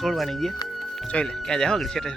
સોળવાની દે જોઈ લે, ક્યાં જાય આગળ સેટે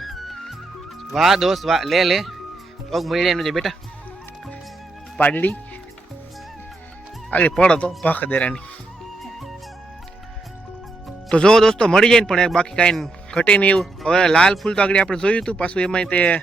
વાહ દોસ્ત, વાહ, લે લે. પગ મળી એનું જે બેટા. પાડડી. આગળ પડો તો, ભખ દેરાની. તો જો દોસ્તો, મળી જાય ને પણ બાકી કાંઈ ઘટે નહીં એવું. હવે લાલ ફૂલ તો આગળ આપણે જોયું હતું, પાછું એમાંય તે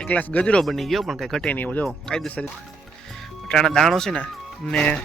એક ગ્લાસ ગજરો બની ગયો, પણ કાંઈ ઘટે નહીં એવું. જો, કાયદેસર અટાણા દાણો છે ને ને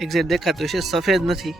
એક્ઝેક્ટ દેખાતું છે, સફેદ નથી.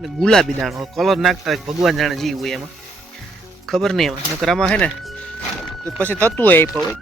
ને ગુલાબી દાણો. કલર નાખતા હોય ભગવાન જાણે જીવ હોય એમાં. ખબર નહીં એમાં. નકરામાં હે ને, તો પછી તત્વો એ હોય.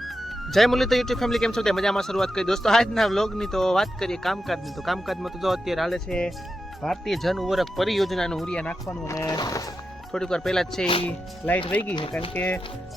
જય મુરલી તો યુટ્યુબ ફેમિલી કેમ છો? તે મજામાં? શરૂઆત કરી. દોસ્તો, આજના વ્લોગની તો વાત કરીએ કામકાજની. તો કામકાજમાં તો જો, અત્યારે હાલે છે ભારતીય જન ઉર્વરક પરિયોજનાનું ઉરિયા નાખવાનું અને થોડીક વાર પહેલાં જ છે એ લાઇટ વહી ગઈ છે. કારણ કે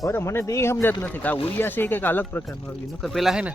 હવે મને તો એ સમજાતું નથી કે આ ઉરિયા છે એ કંઈક અલગ પ્રકારનું આવી ગયું. નકર પહેલાં હે ને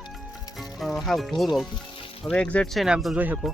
હાવ ધોરું આવતું. હવે એક્ઝેક્ટ છે ને આમ તો જોઈ શકો.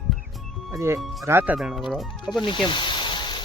આજે રાતા દાણા વાળો ખબર નહીં કેમ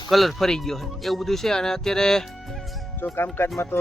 કલર ફરી ગયો એવું બધું છે અને અત્યારે જો કામકાજમાં તો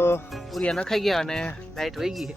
પૂરિયા નખાઈ ગયા અને લાઇટ વહી ગઈ છે.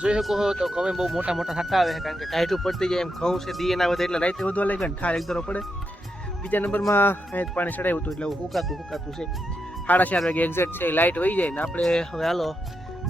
જોઈ શકો તો ઘઉં બહુ મોટા મોટા થતા આવે છે કારણ કે ટાઈટ પડતી જાય એમ ઘઉં છે દી એના વધે એટલે રાતે વધવા લાગે ને ઠાર એક પડે. બીજા નંબરમાં પાણી ચડાવ્યું હતું એટલે હુકાતું હુકાતું છે. સાડા ચાર વાગે એક્ઝેક્ટ છે લાઇટ વહી જાય ને આપણે હવે હાલો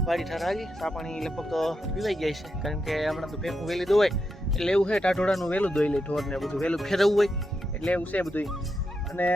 વાડી ઠાર આવી ચા પાણી લગભગ તો પીવાઈ જાય છે, કારણ કે હમણાં તો ભેગું વહેલી દોવાય. એટલે એવું છે, ટાઢોળાનું વહેલું દોઈ લે, ઢોરને બધું વહેલું ફેરવવું હોય, એટલે એવું છે બધું અને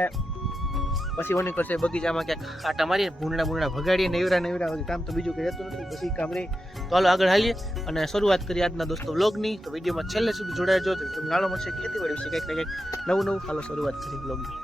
પછી ઓની કરશે બગીચામાં ક્યાંક આટા મારીએ ભૂંડા ભૂંડા ભગાડીએ, નેવરા નેવરા વગર કામ તો બીજું કંઈ રહેતું નથી, પછી કામ રહી. તો હાલો આગળ હાલીએ અને શરૂઆત કરીએ આજના દોસ્તો વ્લોગની. તો વિડીયોમાં છેલ્લે સુધી જોડાયા જો, તો તમને નાનો મળશે ખેતીવાડી વિશે કંઈક ને કંઈક નવું નવું. હાલો શરૂઆત કરી વ્લોગની.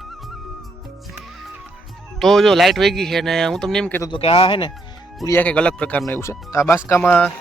તો જો લાઇટ વહી ગઈ છે ને હું તમને એમ કહેતો હતો કે આ હે ને ઉરિયા કંઈક અલગ પ્રકારનું એવું છે. આ બાસ્કામાં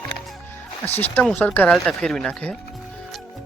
સિસ્ટમ સરકાર હાલતા ફેરવી નાખે. છે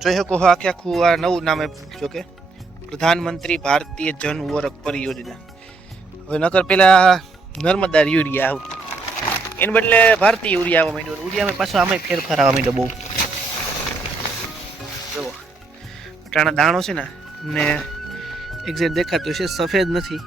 જોઈ શકો આખે આખું આ નવું નામ આપ્યું જો કે પ્રધાનમંત્રી ભારતીય જન ઉર્વરક પરિયોજના. હવે નકર પેલા નર્મદા યુરિયા આવું. એને બદલે ભારતીય યુરિયા આવવા માંડ્યો. યુરિયામાં પાછો આમાં ફેરફાર આવવા માંડ્યો બહુ. જુઓ, અટાણા દાણો છે ને ને એક્ઝેક્ટ દેખાતું છે સફેદ નથી,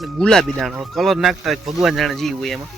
ને ગુલાબી દાણો. કલર નાખતા હોય ભગવાન જાણે જીવ હોય એમાં.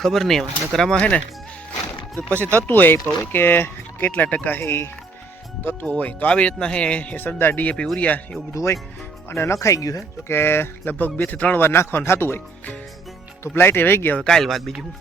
ખબર નહીં એમાં. નકર આમાં છે ને, પછી હોય એ હોય કે કેટલા ટકા છે એ તત્વો હોય. તો આવી રીતના હે એ સરદાર ડીએપી યુરિયા એવું બધું હોય. અને નખાઈ ગયું છે જો કે લગભગ બેથી ત્રણ વાર નાખવાનું થતું હોય. તો પ્લાઇટે વહી ગયા હવે કાલ વાત બીજું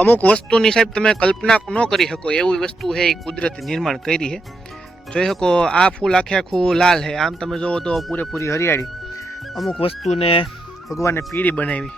અમુક વસ્તુની સાહેબ તમે કલ્પના ન કરી શકો. એવી વસ્તુ છે એ કુદરતી નિર્માણ કરી છે જોઈ શકો, આ ફૂલ આખે આખું લાલ છે આમ તમે જોવો તો પૂરેપૂરી હરિયાળી. અમુક વસ્તુને ભગવાને પીળી બનાવી.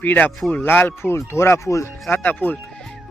પીળા ફૂલ, લાલ ફૂલ, ધોરા ફૂલ સાતા ફૂલ.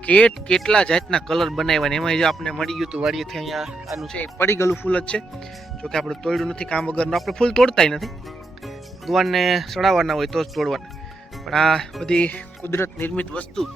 કેટ કેટલા જાતના કલર બનાવ્યા ને એમાં જો આપણે મળી ગયું હતું વાડીએથી અહીંયા આનું છે એ પડી ગયેલું ફૂલ જ છે. જો કે આપણે તોડ્યું નથી, કામ વગરનું આપણે ફૂલ તોડતાય નથી. ભગવાનને ચડાવવાના હોય તો જ તોડવાના. પણ આ બધી કુદરત નિર્મિત વસ્તુ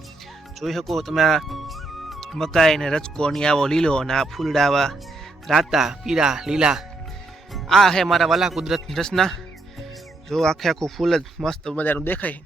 જોઈ શકો તમે આ મકાઈ ને રચકો ની આવો લીલો અને આ ફૂલડા આવા રાતા, પીળા, લીલા. આ હે મારા વાલા કુદરતની રચના. જો આખે આખું ફૂલ જ મસ્ત મજાનું દેખાય.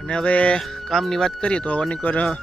અને હવે કામની વાત કરીએ તો અનિકર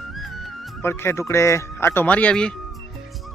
પડખે ટુકડે આટો મારી આવીએ.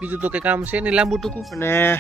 બીજું તો કંઈ કામ છે નહીં લાંબુ ટૂંકું. અને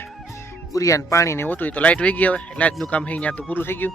ઉરિયાને પાણી ને હોતું તો લાઇટ વહી ગઈ હવે. એટલે કામ અહીં ત્યાં તો પૂરું થઈ ગયું.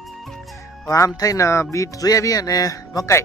હવે આમ થઈને બીટ જોઈ આવીએ અને મકાઈ.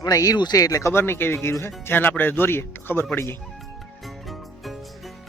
હમણાં હીરું છે એટલે ખબર નહીં કેવી હીરું છે. જ્યાં આપણે દોરીએ, તો ખબર પડી જાય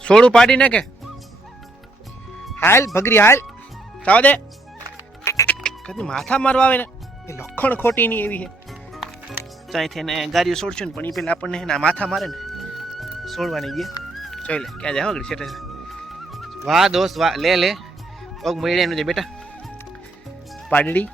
સોડું પાડી કે હાલ, ભગરી, હાલ. ચાવ દે. કદી માથા મારવા આવે ને. એ લખણ ખોટી નહીં એવી છે. ત્યાંથી એને ગાડીઓ છોડશું ને, પણ એ પેલા આપણને એના માથા મારે ને છોડવાની ગયા જોઈ લે, ક્યાં જાય આગળ સેટે વાહ દોસ્ત, વાહ, લે લે. પગ મળે એનું જે બેટા. પાડડી.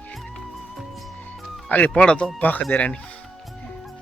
આગળ પડો તો, ભખ દેરાની.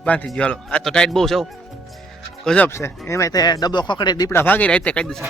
બાંધી દો હાલો. આ તો ટાઈટ બહુ છે. ગજબ છે. એમાં તે ડબ્બો ખોખડે, દીપડા ભાગી રાતે કહી દેશે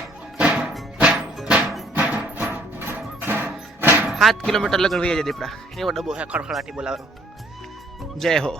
સાત કિલોમીટર લગન વહી જાય દીપડા. એવો ડબ્બો હે ખડખડાટી બોલાવ્યો જય હો.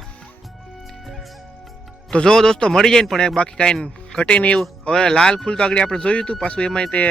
તો જો દોસ્તો, મળી જાય ને પણ બાકી કાંઈ ઘટે નહીં એવું. હવે લાલ ફૂલ તો આગળ આપણે જોયું હતું, પાછું એમાંય તે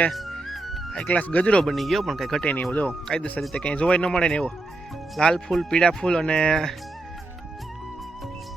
એક ગ્લાસ ગજરો બની ગયો, પણ કાંઈ ઘટે નહીં એવું. જો, કાયદેસર રીતે કંઈ જોવાય ન મળે ને એવો. લાલ ફૂલ, પીળા ફૂલ અને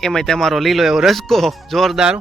એમાંય તમારો લીલો એવો રસકો, જોરદાર.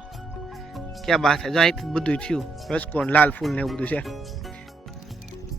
ક્યાં બાત છે જો, અહીંથી બધું થયું. રસકો ને લાલ ફૂલ ને એવું બધું છે.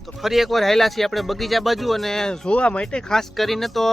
તો ફરી એકવાર હાયલા છીએ આપણે બગીચા બાજુ અને જોવા માટે, ખાસ કરીને તો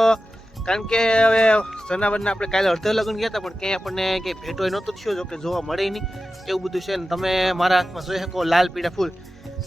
કારણ કે હવે જનાવરના આપણે કાલે અડધો લગ્ન ગયા હતા, પણ ક્યાંય આપણને કંઈ ભેટો નહોતો થયો, જો કે જોવા મળે નહીં. એવું બધું છે ને તમે મારા હાથમાં જોઈ શકો, લાલ પીળા ફૂલ.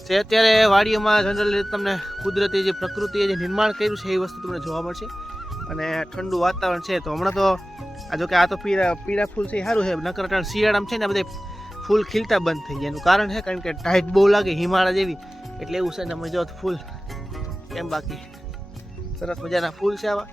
જે અત્યારે વાડીઓમાં જનરલી તમને કુદરતી જે પ્રકૃતિએ જે નિર્માણ કર્યું છે, એ વસ્તુ તમને જોવા મળશે. અને ઠંડુ વાતાવરણ છે, તો હમણાં તો આ જો કે આ તો પીળા પીળા ફૂલ છે સારું છે. નકર અટાણે શિયાળામાં છે ને આ બધે ફૂલ ખીલતા બંધ થઈ ગયા. એનું કારણ છે, કારણ કે ટાઈટ બહુ લાગે, હિમાળા જેવી. એટલે એવું છે ને તમે જો ફૂલ, એમ બાકી. સરસ મજાના ફૂલ છે આવા.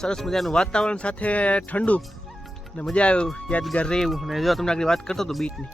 સરસ મજાનું વાતાવરણ સાથે ઠંડુ ને મજા આવ્યું યાદગાર રહે એવું. અને જો તમને આગળ વાત કરતો હતો બીટની.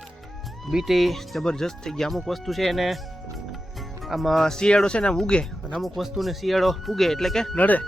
બીટ એ જબરજસ્ત થઈ ગઈ. અમુક વસ્તુ છે એને આમાં શિયાળો છે ને આમ ઉગે. અને અમુક વસ્તુને શિયાળો ઉગે એટલે કે નડે.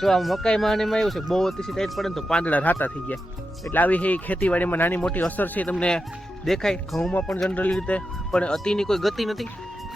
જો આ મકાઈમાં અને એમાં એવું છે, બહુ અતિશય ટાઈટ પડે ને તો પાંદડા રાતા થઈ ગયા. એટલે આવી એ ખેતીવાડીમાં નાની મોટી અસર છે તમને દેખાય. ઘઉંમાં પણ જનરલી રીતે, પણ અતિની કોઈ ગતિ નથી.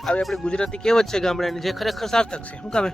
આવી આપણી ગુજરાતી કહેવત છે ગામડાની, જે ખરેખર સાર્થક છે. શું કામે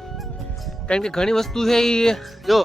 કારણ કે ઘણી વસ્તુ છે એ જો,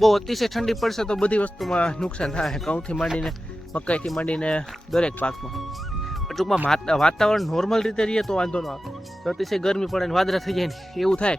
બહુ અતિશય ઠંડી પડશે તો બધી વસ્તુમાં નુકસાન થાય. ઘઉંથી માંડીને, મકાઈથી માંડીને દરેક પાકમાં. ટૂંકમાં વાતાવરણ નોર્મલ રીતે રહીએ તો વાંધો ન આવે. તો અતિશય ગરમી પડે ને વાદળા થઈ જાય ને એવું થાય.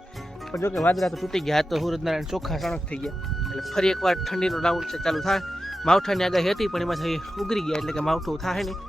પણ જો કે વાદળા તો તૂટી ગયા તો સુરતનારાયણ ચોખ્ખા સણક થઈ ગયા. એટલે ફરી એકવાર ઠંડીનો રાઉન્ડ છે, ચાલુ થાય. માવઠાની આગાહી હતી, પણ એમાંથી ઉગરી ગયા, એટલે કે માવઠું થાય નહીં.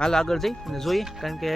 હાલ આગળ જઈ અને જોઈએ, કારણ કે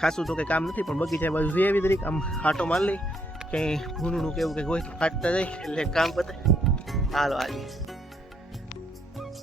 ખાસું તો કંઈ કામ નથી, પણ બગીચા બાજુ જોઈએ એવી તરીકે આમ આટો માર લઈ. કંઈ ભૂનનું કેવું કંઈક હોય તો ફાટતા જાય, એટલે કામ પતે. હાલો આજે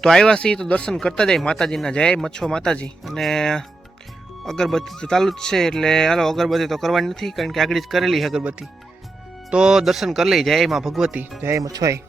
તો આવ્યા છીએ તો દર્શન કરતા જાય, માતાજીના જય, મચ્છો માતાજી. અને અગરબત્તી તો ચાલુ જ છે, એટલે હાલો, અગરબત્તી તો કરવાની નથી, કારણ કે આગળ જ કરેલી છે અગરબત્તી. તો દર્શન કરી લઈ જય માં ભગવતી, જય મચ્છવાઈ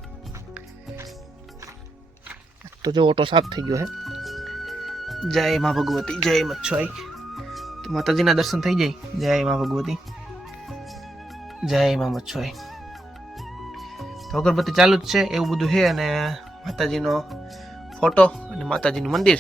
તો જો ઓટો સાફ થઈ ગયો હે. જય માં ભગવતી, જય મચ્છવાઈ તો માતાજીના દર્શન થઈ જાય, જય માં ભગવતી. જય માં મચ્છોય. તો અગરબત્તી ચાલુ જ છે, એવું બધું છે અને માતાજીનો ફોટો અને માતાજીનું મંદિર.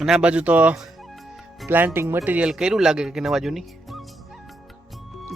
અને આ બાજુ તો પ્લાન્ટિંગ મટીરિયલ કર્યું લાગે કે નવા જૂની?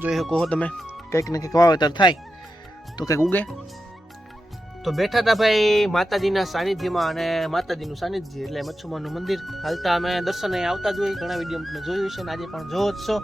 જોઈ શકો તમે, કંઈક ને કંઈક વાવેતર થાય, તો કંઈક ઉગે. તો બેઠા હતા ભાઈ માતાજીના સાનિધ્યમાં અને માતાજીનું સાનિધ્ય એટલે મચ્છુમાનું મંદિર. હાલતા અમે દર્શને આવતા જ હોય, ઘણા વીડિયો જોયું છે અને આજે પણ જોવો જ છો.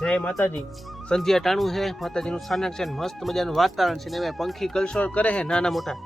જય માતાજી. સંધ્યા ટાણું છે, માતાજીનું સ્થાનક છે મસ્ત મજાનું વાતાવરણ છે ને હવે પંખી કલશોર કરે છે નાના મોટા.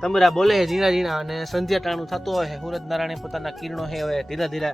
તમરા બોલે છે ઝીણા ઝીણા અને સંધ્યા ટાણું થતું હોય છે. સુરજ નારાયણે પોતાના કિરણો છે હવે ધીરે ધીરે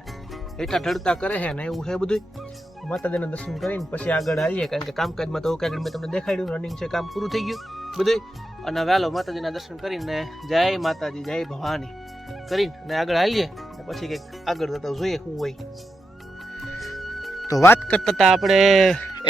હેઠા ઢળતા કરે છે ને એવું છે બધું માતાજીના દર્શન કરીને પછી આગળ આવીએ કારણ કે કામકાજમાં તો આગળ મેં તમને દેખાડ્યું રનિંગ છે, કામ પૂરું થઈ ગયું બધું અને વહેલો માતાજીના દર્શન કરીને જય માતાજી, જય ભવાની. કરીને અને આગળ હાલીએ પછી કંઈક આગળ જતા જોઈએ શું હોય. તો વાત કરતા હતા આપણે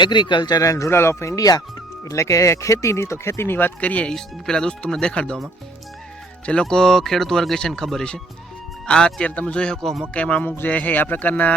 agriculture and rural of India એટલે કે ખેતીની, તો ખેતીની વાત કરીએ પહેલાં દોસ્ત તમને દેખાડી દઉં જે લોકો ખેડૂત વર્ગ છે ને ખબર છે આ અત્યારે તમે જોઈ શકો, મકાઈમાં અમુક જે છે આ પ્રકારના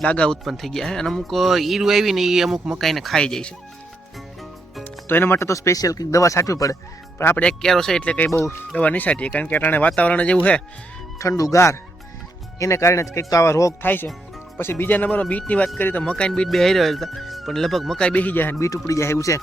ડાગા ઉત્પન્ન થઈ ગયા છે અને અમુક ઈરું આવી ને એ અમુક મકાઈને ખાઈ જાય છે. તો એના માટે તો સ્પેશિયલ કંઈક દવા સાચવી પડે. પણ આપણે એક કેરો છે એટલે કંઈ બહુ દવા નહીં સાચીએ કારણ કે અટાણે વાતાવરણ જેવું છે ઠંડુ ગાર. એને કારણે કંઈક તો આવા રોગ થાય છે. પછી બીજા નંબરમાં બીટની વાત કરીએ તો મકાઈની બીટ બે હારી રહ્યા હતા, પણ લગભગ મકાઈ બેસી જાય અને બીટ ઉપડી જાય એવું છે.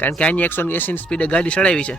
કારણ કે આની એકસો એંસીની સ્પીડે ગાડી ચડાવી છે.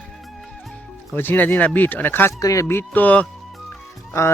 હવે ઝીણા ઝીણા બીટ અને ખાસ કરીને બીટ તો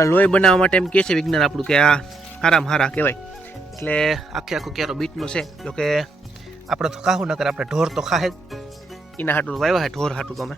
લોહી બનાવવા માટે એમ કહે છે વિજ્ઞાન આપણું કે આ હારામ હારા કહેવાય. એટલે આખે આખો ક્યારો બીટનો છે, જો કે આપણે તો ખાવું નકર આપણે ઢોર તો ખાહે જ. એના હાટું વાવ્યા છે ઢોર હાટું તો અમે.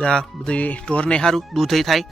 જા બધું ઢોરને સારું દૂધ થાય.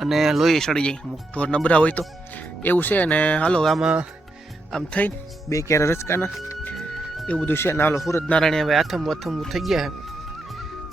અને લોહી સડી જાય. ઢોર નબળા હોય તો. એવું છે અને હાલો, આમાં, આમ થઈ બે ક્યારે રચકાના એવું બધું છે ને હાલો સુરત નારાયણ હવે આથમ વથમ થઈ ગયા છે.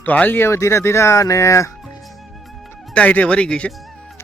તો હાલીએ હવે ધીરે ધીરે અને ટાઈટે વરી ગઈ છે.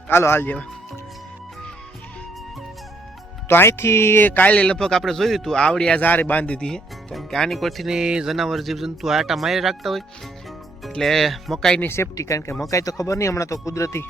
હાલો, હાલીએ હવે. તો અહીંથી કાલે લગભગ આપણે જોયું હતું આવડી આ ઝારે બાંધી હતી કારણ કે આની કોઈથી જનાવર જીવજંતુ આટા મારી રાખતા હોય. એટલે મકાઈની સેફટી કારણ કે મકાઈ તો ખબર નહીં, હમણાં તો કુદરતી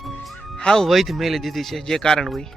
હાવ વૈધ મેલી દીધી છે, જે કારણ હોય.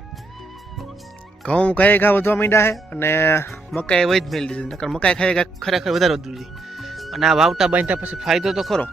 ઘઉં ઘાય ઘા વધવા માંડ્યા છે, અને મકાઈ વૈધ મેલી દીધી નકર મકાઈ ખાઈ ઘા ખરેખર વધારે વધવું જોઈએ. અને આ વાવટા બાંધ્યા પછી ફાયદો તો ખરો,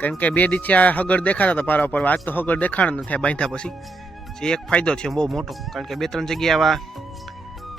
કારણ કે બે દિવસે આ હગર દેખાતા હતા પારા પર આજ તો હગર દેખાણ નથી બાંધ્યા પછી. જે એક ફાયદો છે, બહુ મોટો, કારણ કે બે ત્રણ જગ્યાએ આવા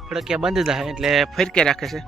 ફડકિયા બાંધેલા છે, એટલે ફરકે રાખે છે.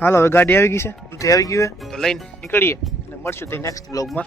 હાલો, હવે ગાડી આવી ગઈ છે. દૂધ આવી ગયું હોય તો લઈને નીકળીએ અને મળશું તે નેક્સ્ટ બ્લોગમાં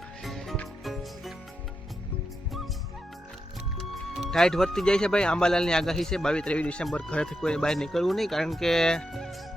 ટાઈટ વધતી જાય છે ભાઈ. આંબાલાલની આગાહી છે બાવીસ ત્રેવીસ ડિસેમ્બર ઘરેથી કોઈ બહાર નીકળવું નહીં, કારણ કે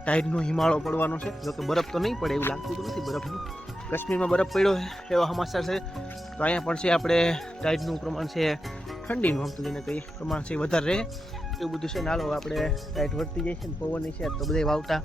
ટાઈટનો હિમાળો પડવાનો છે. જોકે બરફ તો નહીં પડે એવું લાગતું તો નથી, બરફનું. કાશ્મીરમાં બરફ પડ્યો છે, એવા સમાચાર છે. તો અહીંયા પણ છે આપણે ટાઈટનું પ્રમાણ છે ઠંડીનું, આમ તો જેને કહીએ. પ્રમાણ છે વધારે. રહે એવું બધું છે નાલો આપણે ટાઈટ વધતી જાય છે ને પવનની છે તો બધા વાવટા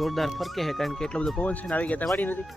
જોરદાર ફરકે છે, કારણ કે એટલો બધો પવન છે ને આવી ગયા વાળી નથી.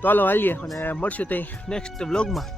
તો હાલો, હાલીએ અને મળશું તે નેક્સ્ટ વ્લોગમાં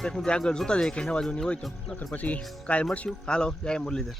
તો હું આગળ જોતા જઈએ કે નવા જૂની હોય તો. નકર પછી કાલે મળશું. હાલો, જય મુરલીધર.